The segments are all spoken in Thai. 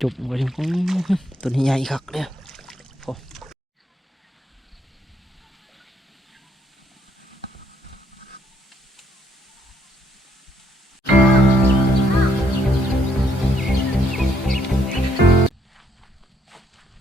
จุบก็ยังอื้อตัวนี้ใหญ่คักเนี่ยโอ้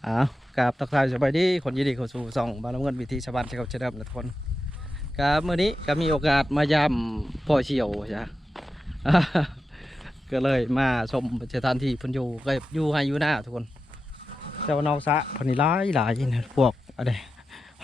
อ้าวกราบตักทายสบายดีคนยินดีเข้าสู่สองบานน้ำเงินวิธีชาวบ้านชาวเชดับนะทุกคนครับเมื่อนี้ก็มีโอกาสมายามพ่อเชี่ยวจ้ะ ก็เลยมาชมสถานที่พิ่นอยู่ก็อยู่ให้อยู่หน้าทุกคนแต่ว่านอกสะพิ่นนี่หลายหลายนะพวกอะไร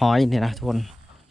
หอยนี่นะทุกคน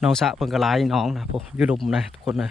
นอกสะเพิ่นก็หลายน้องนะพวกอยู่ดุมนะทุกคนนะ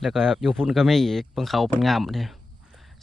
แล้วก็อยู่พุ่นก็ไม่อีกเพิ่นเขาเพิ่นงามเนี่ย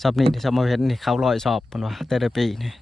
สับนี่ที่สมมาเห็นนี่เขาลอยสอบเพิ่นว่าแต่ละปีนี่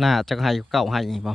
หน่าจะให้เก่าให้บ่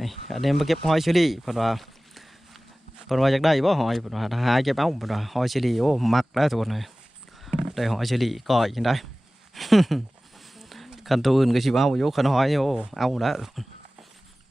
นี่อันนี้มาเก็บหอยเชอรี่พิ่นว่าพิ่นว่าอยากได้บ่หอยพิ่นว่าหาเก็บเอาพิ่นว่าหอยเชอรี่โอ้มักแล้วทุกคนเลย ได้หอยเฉลี่ก่อยกินได้คันตัวอื่นก็ชิบเอาอยู่คันหอยโอ้เอาแล้ว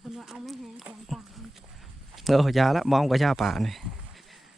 คนว่าเอาไม่แห้งของป่าเออยาละมองกระชาป่านี่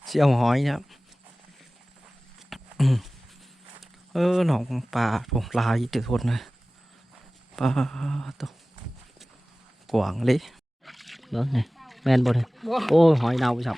ชิเอาหอยนะครับอืมเออหนองป่าผมลายติดทนนะป่าตัวกวางเลยเนาะนี่แม่นบ่เลยโอ้ยหอยเน่าไปฉับ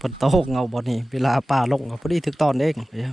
ฝนตกเงาบอนี่เวลาป่าลงก็พอดีถึกตอนเองเดี๋ยว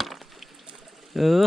เออ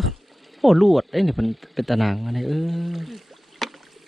โอ้ลวดไอ้นี่เป็นเป็นตะนางอันนี้เออ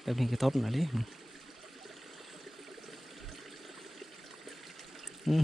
แบบนี้ก็ต้นอะไร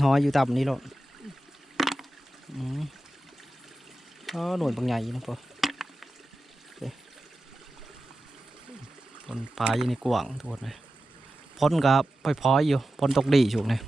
หอยอยู่ต่ำนี่หรอกอ๋อหน่วยบางใหญ่นะปะต้นปลาอยู่ในกว่างทุกคนเลยพ้นกับไปพอยอยู่พ้นตกดีช่วงนี้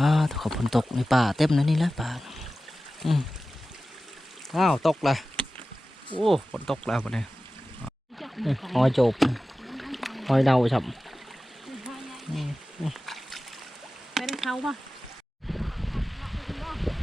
ป้าขาฝนตกในป่าเต็มนะนี่แหละป่าอืมอ้าวตกเลยโอ้ฝนตกแล้ววันนี้หอยจบหอยเดาฉับไม่ได้เข้าป่ะ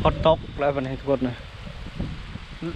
ฝนตกแล้ววันนี้ทุกคนเลย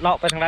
เลาะไปทางไหน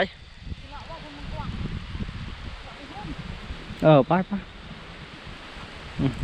เออไปไป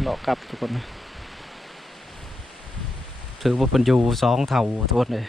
เลาะกลับทุกคนนะ ถือว่าเป็นอยู่สองเท่าทุกคนเลย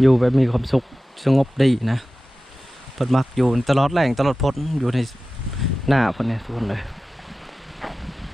อยู่แบบมีความสุขสงบดีนะเพิ่นมักอยู่ตลอดแรงตลอดพ้นอยู่ในหน้าเพิ่นเนี่ยทุกคนเลย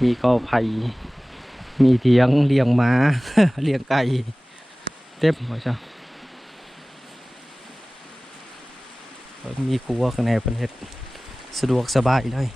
มีกอไผ่มีเถียงเลี้ยงม้าเลี้ยงไก่เต็มหมดจ้ะมีครัวข้างในเพิ่นเฮ็ดสะดวกสบายเลย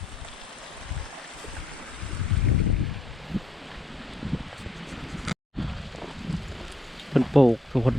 เพิ่นปลูกทุกคน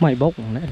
ไม่บกนะ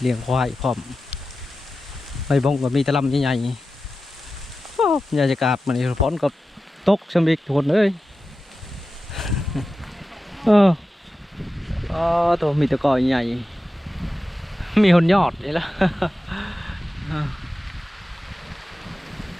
เลี้ยงควายพร้อมไม่บงก็มีตะลำใหญ่ๆบรรยากาศมันนี่พ้นก็ตกชมบิกทุกคนเอ้ยเอออ๋อตัวมีตะกอยใหญ่ มีหนยอดนี่ละ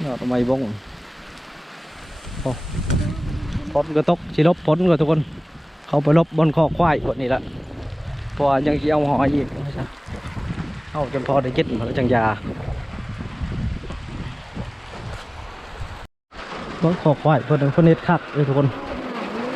ยอดไม่บง โอ้พ้นก็ตกชิลบพ้นก็ทุกคน เขาไปลบบนคอควายคนนี้ละพราะว่ายังสิเอาหอยอีกเอาจนพอได้กินแล้วจังยาบนคอควายเพิ่นเพิ่นเน็ดคักเลยทุกคน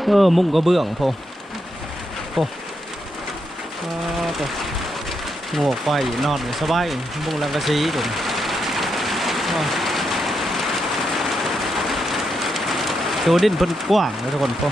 เออมุ้งก็เบื้องพอพออ่าตัวงัวควายนอนสบายมุ้งลังกะซีตัวนี้ อ้าวดินเพิ่นกว้างเลยทุกคนพอ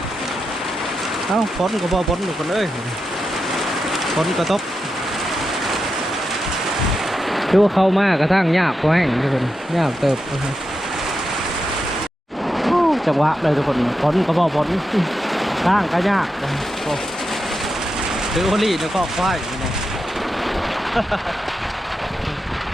เอ้าฝนก็บ่ฝนทุกคนเอ้ยฝนกระทบดูเข้ามากระทั่งยากกว่าแห้งทุกคนยากเติบจังหวะเลยทุกคนฝนก็บ่ฝนทางก็ยากถือว่าลีเนี่ยก็ควายอยู่เนี่ย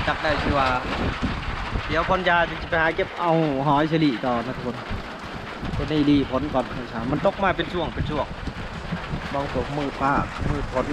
จักได้ชื่อว่า เดี๋ยวพนยาจะไปหาเก็บเอาหอยเฉลี่ต่อนะทุกคน ตัวนี้ดีผลก่อนนะครัมันตกมาเป็นช่วงเป็นช่วงบางตกมือป้ามือผล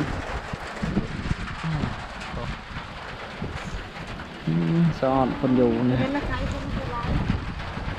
อืมซ่อนคนอยู่นะเป็นมาขายคนคือร้าย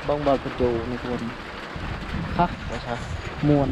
บ้องบอลคนอยู่ในคนคักว่าใช่มวน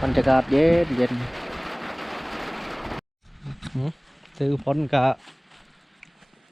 บรรยากาศเย็นเย็นหือซื้อผลกะ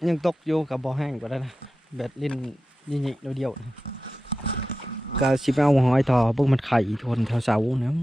ยังตกอยู่กับบ่อแห้งก็ได้นะแบดลิ้นยิ่งๆเดียวๆนะ กะสิไปเอาหอยต่อพวกมันไข่ทนแถวเสาเนี่ย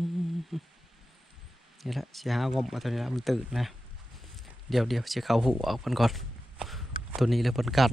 นี่แหละเสียหางมมาตัวนี้แล้วมันตื่นนะ เดี๋ยวเดี๋ยวเสียเขาหัวเพิ่นก่อน ตัวนี้เลยปนกัน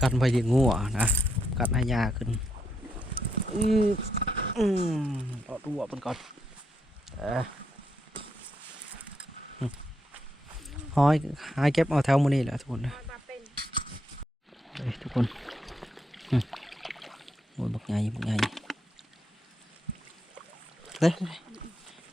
กันไปยิงงัวนะกัดให้ยาขึ้นอืมอืมเอาตัวเพิ่นก่อนเออหอยหายเก็บเอาแถวมือนี่แหละทุกคนนะทุกคน อืมโอ้ยบักใหญ่บักใหญ่เด้ย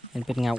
เห็นเป็นเงา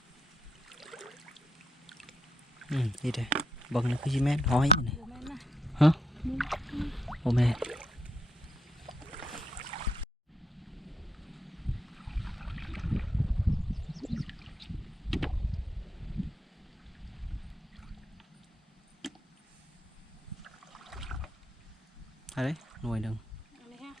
อืมอืมนี่เด้อเบังนะคือชิแม่นหอยนี่โบแม่นนะโอ้แม่อะ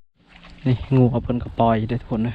ไรหน่วยหนึ่งอันนี้ฮะนี่งูเอาเพิ่นกระปล่อยได้อทุกคนนะ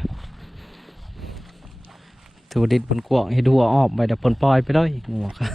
ถูดิดบนกวางให้ดูว่าอ้อมไปเดี๋ยวเพิ่นปล่อยไปเลยงูค่ะ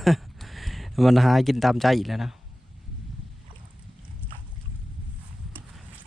มันหากินตามใจอีกแล้วนะ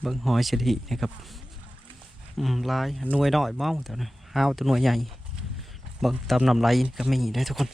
เบิ่งหอยเฉลี่นะครับอืมลายหน่วยน้อยเมาแต่นะห้าวตัวหน่วยใหญ่เบิ่งตามนำไรนี่ก็ไม่ได้อทุกคน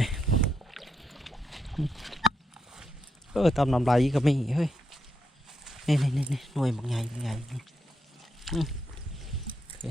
นี่เออตามนำไรก็ม่เฮ้ยนี่นี่นี่นี่หน่วยบางใหญ่บางใหญ่นี่อืมโอเค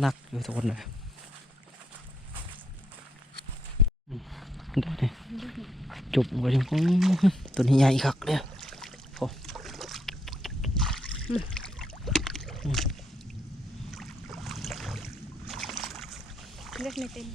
หนักอยู่ทุกคนเลยจุบไว้ดิอื้อตัวนี้ใหญ่คักเนี่ยโอ้เลือกไม่เป็น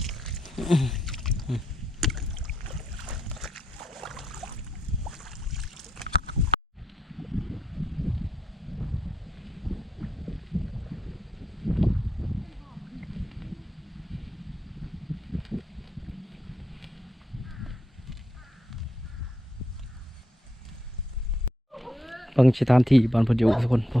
บางสถานที่บ้านพนอยู่ทุกคนพอ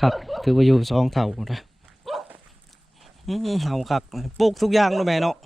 คักถือว่าอยู่สองเท่านะอื้อเท่าคักปลูกทุกอย่างเลยแม่เนาะ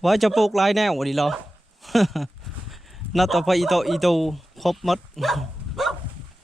ไว่าจะปลูกหลายแนวดีเหรอนัตตพอีโตอีโตครบหมด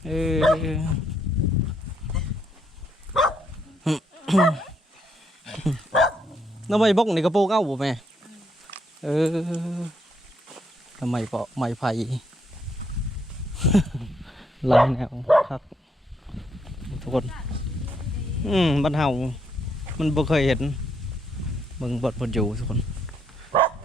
เออน้ำไมบกนี่ก็ปลูกเอาบ่แม่ เออทำไมเปาะไม้ไผ่ ลายแนวครับทุกคน อืมบ้านเฮามันบ่เคยเห็นมึงบดบดอยู่ทุกคน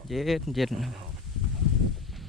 เย็นเย็น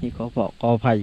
นี่ก็เปาะกอไผ่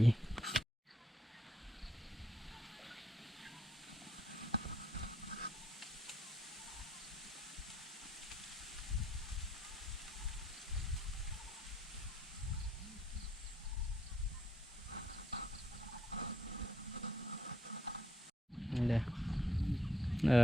เอ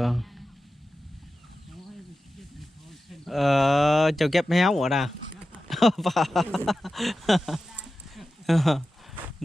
อเออเจ้าเก็บแมวหัวน่ะป่า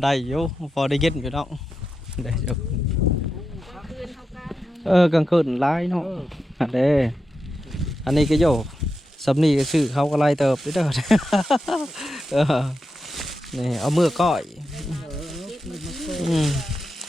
ได้อยู่พอได้ยินอยู่เนาะได้อยู่คืนเขา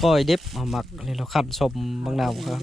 กันเออกลางคืนร้ายเนาะอันเด้อันนี้ก็โยสำนีก็ซื้อเขาก็ไล่เติบด้วยเด้อเออนี่เอามือก้อยอืมก้อยเด็บเอาหมักนี่เราขัดสมบางนาวครับ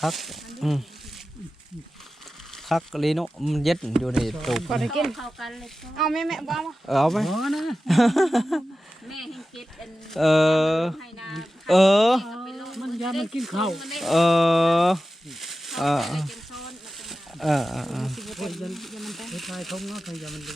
คักอืมคักลีโนมันเย็ดอยู่ในตูบก็ได้กินเข้ากันเลยก็เอาแม่แม่บ้ามาเออเอาไหมแม่ให้กิดอันเออให้นาเออไปลงมันยามมันกินข้าวเออเออจนซ้อนมาตรงนั้นเออเออเออเฮ็ดยันเฮ็ดลายทงเนาะทางยามันดู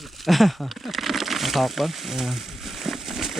ขอบก่อนเออ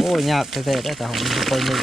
โอ้ยยากแท้ๆได้แต่ของมันคอยหนึ่ง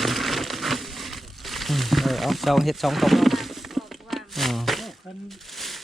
อืมเออเอาเจ้าเฮ็ดสองตกบอกว่าอ๋อกัน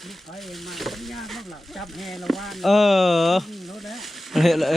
ลูกไผ่เองมาปัญญากมากล่ะจับแห่ละว่านเออนี่โน่นแหละเละเลย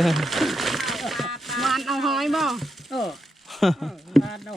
หวานเอาหอยบ่เออเออวานเอา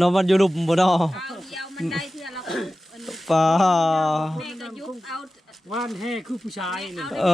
นอนมันอยู่หลุมบ่เนาะเอาเดียวมันได้เทื่อเราก็อันนี้ป้าแม่ก็ยุบเอาว่านแห่คือผู้ชายนี่เอ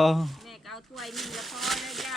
อแม่ก็เอาถ้วยหนึงแล้วพอแล้วย่า